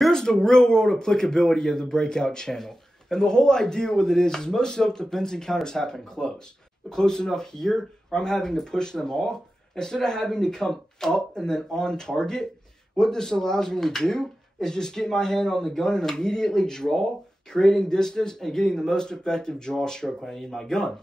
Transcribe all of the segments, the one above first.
Here's the real world applicability of the breakout channel. And the whole idea with it is, is most self-defense encounters happen close. Close enough here where I'm having to push them off. Instead of having to come up and then on target, what this allows me to do is just get my hand on the gun and immediately draw, creating distance and getting the most effective draw stroke when I need my gun.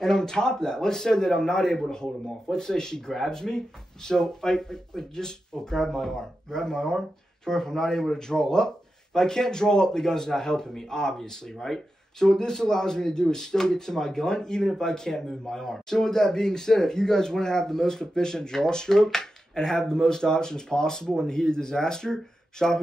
And on top of that, let's say that I'm not able to hold him off. Let's say she grabs me. So I, I, I just will grab my arm, grab my arm where if I'm not able to draw up, if I can't draw up, the gun's not helping me, obviously, right? So what this allows me to do is still get to my gun, even if I can't move my arm. So with that being said, if you guys want to have the most efficient draw stroke and have the most options possible in the heat of disaster, shop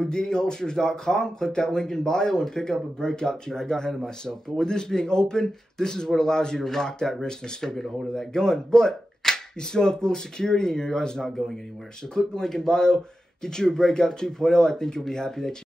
HoudiniHolsters.com, click that link in bio, and pick up a breakout tool. I got ahead of myself. But with this being open, this is what allows you to rock that wrist and still get a hold of that gun. But you still have full security and your gun's not going anywhere. So click the link in bio, get you a breakout 2.0. I think you'll be happy that you